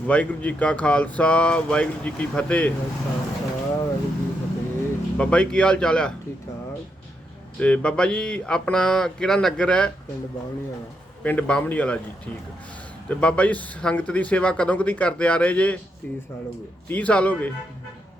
ਵਾਹਿਗੁਰੂ ਜੀ ਕਾ ਖਾਲਸਾ ਵਾਹਿਗੁਰੂ ਜੀ ਕੀ ਫਤਿਹ। ਬਾਬਾ ਜੀ ਕੀ ਹਾਲ ਚਾਲ ਆ? ਠੀਕ ਠਾਕ ਤੇ ਬਾਬਾ ਜੀ ਆਪਣਾ ਕਿਹੜਾ ਨਗਰ ਹੈ? ਪਿੰਡ ਬਾਵਣੀ ਵਾਲਾ। ਪਿੰਡ ਬਾਹਮਣੀ ਵਾਲਾ ਜੀ ਠੀਕ। ਤੇ ਬਾਬਾ ਜੀ ਸੰਗਤ ਦੀ ਸੇਵਾ ਕਦੋਂ ਕਦੀ ਕਰਦੇ ਆ ਰਹੇ ਜੇ? 30 ਸਾਲ ਹੋ ਗਏ। 30 ਸਾਲ ਹੋ ਗਏ।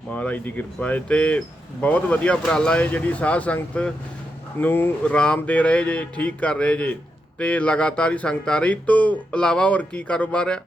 ਮਹਾਰਾਜ ਦੀ ਕਿਰਪਾ ਹੈ ਤੇ ਬਹੁਤ ਵਧੀਆ ਉਪਰਾਲਾ ਹੈ ਜਿਹੜੀ ਸਾਧ ਸੰਗਤ ਨੂੰ ਆਰਾਮ ਦੇ ਰਹੇ ਜੇ ਠੀਕ ਕਰ ਰਹੇ ਜੇ ਤੇ ਲਗਾਤਾਰ ਹੀ ਸੰਗਤ ਆ ਰਹੀ। ਤੋਂ ਇਲਾਵਾ ਹੋਰ ਕੀ ਕਾਰੋਬਾਰ ਆ?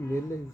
ਵਿਹਲੇ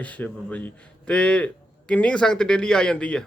ਅੱਛਾ ਬਾਬਾ ਜੀ। ਤੇ ਕਿੰਨੀ ਕੁ ਸੰਗਤ ਡੇਲੀ ਆ ਜਾਂਦੀ ਆ?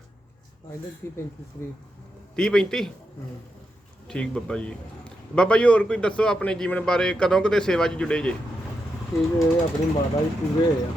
30 35 ਸਰੀ 30 35 ਠੀਕ ਬਾਬਾ ਜੀ। ਬਾਬਾ ਜੀ ਹੋਰ ਕੋਈ ਦੱਸੋ ਆਪਣੇ ਜੀਵਨ ਬਾਰੇ ਕਦੋਂ ਕਦੇ ਸੇਵਾ 'ਚ ਜੁੜੇ ਜੇ? ਇਹ ਜੋ ਆਪਣੀ ਮਾਤਾ ਜੀ ਪੂਰੇ ਹੋਏ ਆ।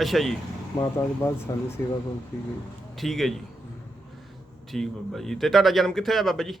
ਅੱਛਾ ਜੀ। ਮਾਤਾ ਦੇ ਬਾਅਦ ਸਾਡੀ ਸੇਵਾ ਕੀਤੀ ਗਈ। ਠੀਕ ਹੈ ਜੀ। ਠੀਕ ਬਾਬਾ ਜੀ। ਤੇ ਤੁਹਾਡਾ ਜਨਮ ਕਿੱਥੇ ਹੋਇਆ ਬਾਬਾ ਜੀ?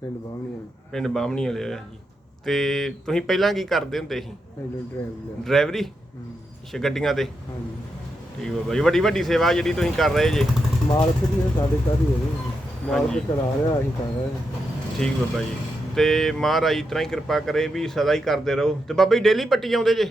ਪਿੰਡ ਵਾਲਾ ਪਿੰਡ ਬਾਹਮਣੀ ਵਾਲੇ ਹੋਇਆ ਜੀ। ਤੇ ਤੁਸੀਂ ਪਹਿਲਾਂ ਕੀ ਕਰਦੇ ਹੁੰਦੇ ਸੀ? ਪਹਿਲੇ ਡਰਾਈਵਰ ਅੱਛਾ ਗੱਡੀਆਂ ਤੇ? ਹਾਂਜੀ। ਠੀਕ ਬਾਬਾ ਜੀ ਵੱਡੀ ਵੱਡੀ ਸੇਵਾ ਜਿਹੜੀ ਤੁਸੀਂ ਕਰ ਰਹੇ ਜੇ? ਮਾਲਕ ਦੀ ਸਾਡੇ ਘਰ ਹੀ ਹੈ ਮਾਲਕ। ਕਰਾ ਰਿਹਾ ਅਸੀਂ ਕਰ ਰਹੇ ਹਾਂ। ਠੀਕ ਬਾਬਾ ਜੀ ਤੇ ਮਹਾਰਾਜ ਇਸ ਤਰ੍ਹਾਂ ਹੀ ਕਿਰਪਾ ਕਰੇ ਵੀ ਸਦਾ ਹੀ ਕਰਦੇ ਰਹੋ। ਤੇ ਬਾਬਾ ਜੀ ਡੇਲੀ ਪੱਟੀ ਆਉਂਦੇ ਜੇ?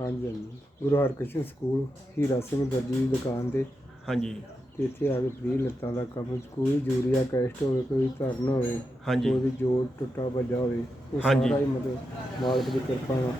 ਹਾਂਜੀ ਹਾਂਜੀ। ਗੁਰੂ ਹਰਕ੍ਰਿਸ਼ਨ ਸਕੂਲ ਹੀਰਾ ਸਿੰਘ ਦਰਜੀ ਦੀ ਦੁਕਾਨ ਤੇ। ਹਾਂਜੀ। ਤੇ ਇੱਥੇ ਆ ਕੇ ਫ੍ਰੀ ਲੱਤਾਂ ਦਾ ਕੰਮ ਕੋਈ ਯੂਰੀਆ ਕੈਸਟ ਹੋਵੇ ਕੋਈ ਧਰਨ ਹੋਵੇ ਹਾਂਜੀ। ਕੋਈ ਵੀ ਜੋੜ ਟੁੱਟਾ ਭੱਜਾ ਹੋਵੇ ਉਹ ਹਾਂਜੀ। ਸਾਰਾ ਹੀ ਮਤਲਬ ਮਾਲਕ ਦੀ ਕਿਰਪਾ ਨਾਲ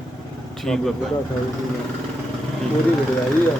ਠੀਕ ਬਾਬਾ। ਬੁੱਢਾ ਸਾਹਿਬ ਜੀ ਨੇ ਉਹਦੀ ਵਡਿਆਈ ਆ।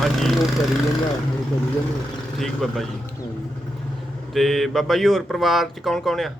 ਹਾਂਜੀ। ਉਹ ਕਰੀ ਜਾਂਦਾ ਉਹ ਕਰੀ ਜਾਂਦਾ। ਠੀਕ ਬਾਬਾ ਜੀ। ਹਾਂਜੀ। ਤੇ ਬਾਬਾ ਜੀ ਹੋਰ ਪਰਿਵਾਰ ਚ ਕੌਣ ਕੌਣ ਆ?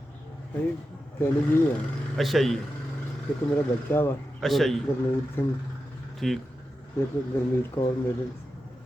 ਅਸੀਂ ਤਿੰਨ ਜੀ ਆ। ਅੱਛਾ ਜੀ। ਇੱਕ ਮੇਰਾ ਬੱਚਾ ਵਾ ਅੱਛਾ ਜੀ। ਗੁਰਮੀਤ ਸਿੰਘ। ਠੀਕ। ਇੱਕ ਗੁਰਮੀਤ ਕੌਰ ਮੇਰੇ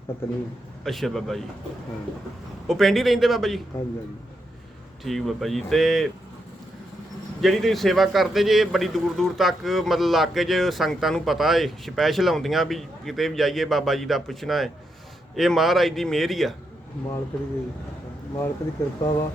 ਪਤਨੀ। ਅੱਛਾ ਬਾਬਾ ਜੀ। ਹਾਂਜੀ ਉਹ ਪਿੰਡ ਹੀ ਰਹਿੰਦੇ ਬਾਬਾ ਜੀ? ਹਾਂਜੀ ਹਾਂਜੀ। ਠੀਕ ਬਾਬਾ ਜੀ ਤੇ ਜਿਹੜੀ ਤੁਸੀਂ ਸੇਵਾ ਕਰਦੇ ਜੇ ਬੜੀ ਦੂਰ ਦੂਰ ਤੱਕ ਮਤਲਬ ਇਲਾਕੇ 'ਚ ਸੰਗਤਾਂ ਨੂੰ ਪਤਾ ਏ ਸਪੈਸ਼ਲ ਆਉਂਦੀਆਂ ਵੀ ਕਿਤੇ ਵੀ ਜਾਈਏ ਬਾਬਾ ਜੀ ਦਾ ਪੁੱਛਣਾ ਹੈ ਇਹ ਮਹਾਰਾਜ ਦੀ ਮਿਹਰ ਹੀ ਆ। ਮਾਲਕ ਦੀ ਮਾਲਕ ਦੀ ਕਿਰਪਾ ਵਾ।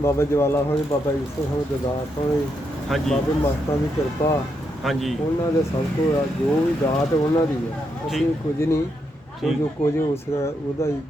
ਬਾਬਾ ਜਵਾਲਾ ਹੋਵੇ ਬਾਬਾ ਯੂਸਫ ਹੋਵੇ ਦਦਾਤ ਹੋਵੇ ਹਾਂਜੀ। ਬਾਬੇ ਮਾਸਟਰਾਂ ਦੀ ਕਿਰਪਾ। ਹਾਂਜੀ। ਉਹਨਾਂ ਦੇ ਸਭ ਤੋਂ ਜੋ ਵੀ ਦਾਤ ਉਹਨਾਂ ਦੀ ਹੈ ਅਸੀਂ। ਕੁਝ ਨਹੀਂ ਜੋ ਕੁਝ ਉਸ ਦਾ ਉਹਦਾ ਹੀ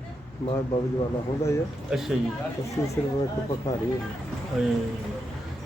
ਮਾਰ ਬਾਬਾ ਜਵਾਲਾ ਹੁੰਦਾ ਹੀ ਆ। ਅੱਛਾ ਜੀ। ਅਸੀਂ ਸਿਰਫ ਇੱਕ ਭਖਾਰੀ ਹਾਂ।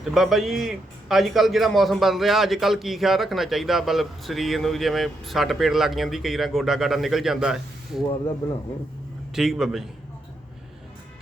ਤੇ ਬਾਬਾ ਜੀ ਅੱਜ ਕੱਲ ਜਿਹੜਾ ਮੌਸਮ ਬਦਲ ਰਿਹਾ ਅੱਜ ਕੱਲ ਕੀ ਖਿਆਲ ਰੱਖਣਾ ਚਾਹੀਦਾ? ਮਤਲਬ ਸਰੀਰ ਨੂੰ ਜਿਵੇਂ ਸੱਟ ਪੇਟ ਲੱਗ ਜਾਂਦੀ ਕਈ ਵਾਰ ਗੋਡਾ ਗਾਡਾ ਨਿਕਲ ਜਾਂਦਾ ਹੈ। ਉਹ ਆਪਦਾ ਬਣਾਓ। ਠੀਕ ਬਾਬਾ ਜੀ।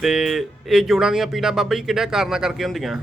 ਤੇ ਇਹ ਜੋੜਾਂ ਦੀਆਂ ਪੀੜਾਂ ਬਾਬਾ ਜੀ ਕਿਹੜਿਆਂ ਕਾਰਨਾਂ ਕਰਕੇ ਹੁੰਦੀਆਂ?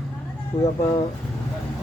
ਕੋਈ ਆਪਾਂ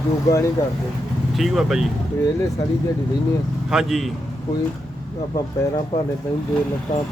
ਯੋਗਾ ਨਹੀਂ ਕਰਦੇ। ਠੀਕ ਬਾਬਾ ਜੀ। ਵੇਲੇ ਸਾਰੀ ਦਿਹਾੜੀ ਰਹਿੰਦੇ ਆ। ਹਾਂਜੀ। ਕੋਈ ਆਪਾਂ ਪੈਰਾਂ ਭਾਲੇ ਪੈਂਦੇ ਲੱਤਾਂ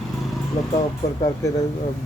ਲੱਤਾਂ ਉੱਪਰ ਕਰਕੇ ਤੇ,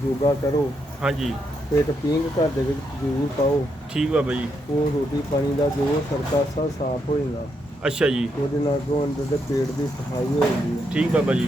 ਯੋਗਾ ਕਰੋ। ਹਾਂਜੀ। ਤੇ ਇੱਕ ਪੀਂਘ ਘਰ ਦੇ ਵਿੱਚ ਜ਼ਰੂਰ ਪਾਓ। ਠੀਕ ਬਾਬਾ ਜੀ ਉਹ ਰੋਟੀ ਪਾਣੀ ਦਾ ਜੋ ਸਰਕਾ ਸਭ ਸਾਫ਼ ਹੋ ਜਾਂਦਾ ਅੱਛਾ ਜੀ। ਉਹਦੇ ਨਾਲ ਜੋ ਅੰਦਰ ਦੇ ਪੇਟ ਦੀ ਸਫ਼ਾਈ ਹੋ ਜਾਂਦੀ ਹੈ। ਠੀਕ ਬਾਬਾ ਜੀ।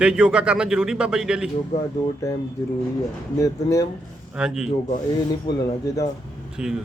ਤੇ ਯੋਗਾ ਕਰਨਾ ਜ਼ਰੂਰੀ ਬਾਬਾ ਜੀ ਡੇਲੀ ਯੋਗਾ ਦੋ ਟਾਈਮ ਜ਼ਰੂਰੀ ਹੈ। ਨਿਤਨੇਮ ਹਾਂਜੀ। ਯੋਗਾ ਇਹ ਨਹੀਂ ਭੁੱਲਣਾ ਚਾਹੀਦਾ। ਠੀਕ।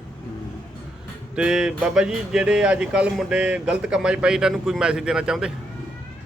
ਤੇ ਬਾਬਾ ਜੀ ਜਿਹੜੇ ਅੱਜ ਕੱਲ ਮੁੰਡੇ ਗਲਤ ਕੰਮਾਂ 'ਚ ਪਏ ਇਹਨਾਂ ਨੂੰ ਕੋਈ ਮੈਸੇਜ ਦੇਣਾ ਚਾਹੁੰਦੇ?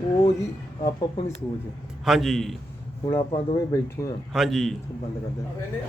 ਉਹ ਜੀ ਆਪ ਆਪਣੀ ਸੋਚ ਹੈ। ਹਾਂਜੀ। ਹੁਣ ਆਪਾਂ ਦੋਵੇਂ ਬੈਠੇ ਹਾਂ। ਹਾਂਜੀ। ਬੰਦ ਕਰ ਦੇ।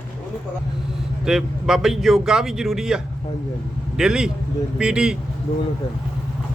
ਤੇ ਬਾਬਾ ਜੀ ਯੋਗਾ ਵੀ ਜ਼ਰੂਰੀ ਆ। ਹਾਂਜੀ ਹਾਂਜੀ। ਡੇਲੀ? Daily। ਪੀਟੀ? ਦੋਨੋਂ ਟਾਈਮ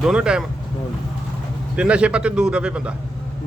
ਦੋਨੋਂ ਟਾਈਮ ਹਾਂਜੀ। ਤੇ ਨਸ਼ੇ ਪੱਤੇ ਦੂਰ ਰਵੇ ਬੰਦਾ।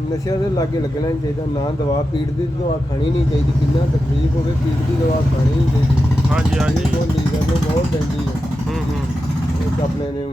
ਨਸ਼ਿਆਂ ਦੇ ਲਾਗੇ ਲੱਗਣਾ ਨਹੀਂ ਚਾਹੀਦਾ ਨਾ ਦਵਾ ਪੀੜ ਦੀ ਦਵਾ ਖਾਣੀ ਨਹੀਂ ਚਾਹੀਦੀ ਕਿੰਨਾ ਤਕਲੀਫ ਹੋਵੇ ਪੀੜ ਦੀ ਦਵਾ ਖਾਣੀ ਨਹੀਂ ਚਾਹੀਦੀ। ਹਾਂਜੀ ਹਾਂਜੀ। ਉਹ ਲੀਵਰ ਨੂੰ ਬਹੁਤ ਪੈਂਦੀ ਹੈ। ਹੂੰ ਹੂੰ। ਇੱਕ ਆਪਣੇ ਨੇ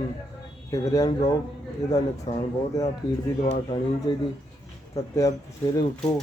ਫਿਕਰਿਆਂ ਨੂੰ ਬਹੁਤ ਇਹਦਾ ਨੁਕਸਾਨ ਬਹੁਤ ਆ ਪੀੜ ਦੀ ਦਵਾ ਖਾਣੀ ਨਹੀਂ ਚਾਹੀਦੀ। ਤੱਤਿਆ ਸਵੇਰੇ ਉਠੋ।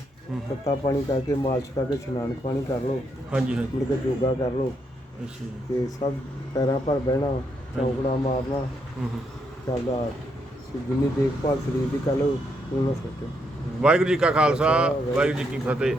ਤੱਤਾ ਪਾਣੀ ਕਰਕੇ ਮਾਲਸ਼ ਕਰਕੇ ਇਸ਼ਨਾਨ ਪਾਣੀ ਕਰ ਲਓ। ਹਾਂਜੀ ਹਾਂਜੀ। ਮੁੜ ਕੇ ਯੋਗਾ ਕਰ ਲਓ। ਅੱਛਾ ਜੀ। ਤੇ ਸਭ ਪੈਰਾਂ ਪਰ ਬਹਿਣਾ ਚੌਂਕੜਾ ਮਾਰਨਾ। ਹੂੰ ਹੂੰ। ਚੱਲਦਾ ਜਿੰਨੀ ਦੇਖਭਾਲ ਸਰੀਰ ਦੀ ਕਰ ਲਓ ਉਹਨਾਂ ਸੋਚੋ। ਵਾਹਿਗੁਰੂ ਜੀ ਕਾ ਖਾਲਸਾ ਵਾਹਿਗੁਰੂ ਜੀ ਕੀ ਫਤਿਹ।